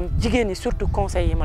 man jigéen ñi surtout conseil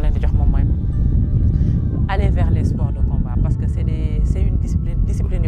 aller vers les sports de combat parce que c'est une discipline discipline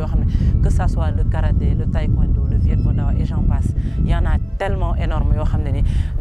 que ça soit le karaté le taekwondo le viet et j'en passe y en a tellement énorme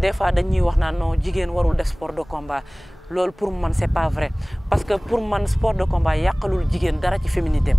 des fois dañuy wax naan non jigéen warul def sport de combat. Loolu pour man c'est pas vrai parce que pour man sport de combat yàqalul jigéen dara ci féminité.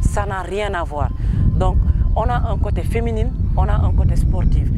Ça n'a rien à voir. Donc on a un côté féminine on a un côté sportif.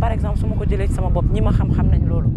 Par exemple su ma ko jëlee ci sama bopp ñi ma xam xam nañ loolu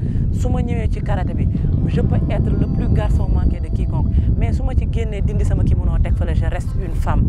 su ma ci karaté bi je peux être le plus garçon manqué de quiconque. Mais su ma ci génnee dindi sama kimono teg fële je reste une femme.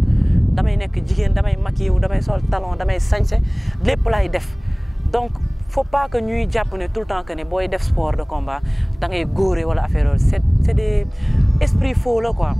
Damay nekk jigéen damay maquillé wu damay sol talon damay sañse lépp laay def. Donc faut pas que ñuy jàpp ne tout le temps que ne booy def sport de combat da ngay góore wala affaire yooyu. C'est c'est des esprits faux la quoi.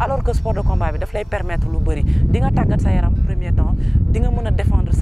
Alors que sport de combat bi daf lay permettre lu bëri di nga tàggat sa yaram premier temps di nga mën a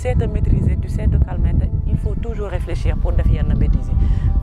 sais te maîtriser tu sais te calmer il faut toujours réfléchir pour def yenn bêtises yi.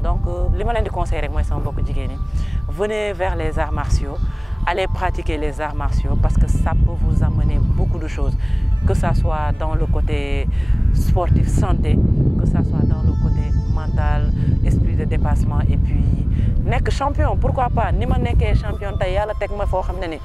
Donc li ma leen di conseiller rek mooy sama mbokku jigéen ñi venez vers les arts martiaux allez pratiquer les arts martiaux parce que ça peut vous amener beaucoup de choses. Que ça soit dans le côté sportif santé que ça soit dans le côté mental esprit de dépassement et puis nekk champion pourquoi pas? Ni ma nekkee champion tey yàlla teg ma foo xam ne ni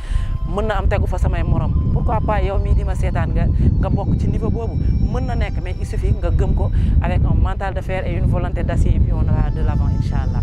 mën na am tegu fa samay morom. Pourquoi pas yow mii di seetaan nga nga bokk ci niveau boobu? Mën na nekk mais il suffit nga gëm ko avec un mental de fer et une volonté d'acier et puis on va de l'avant inchallah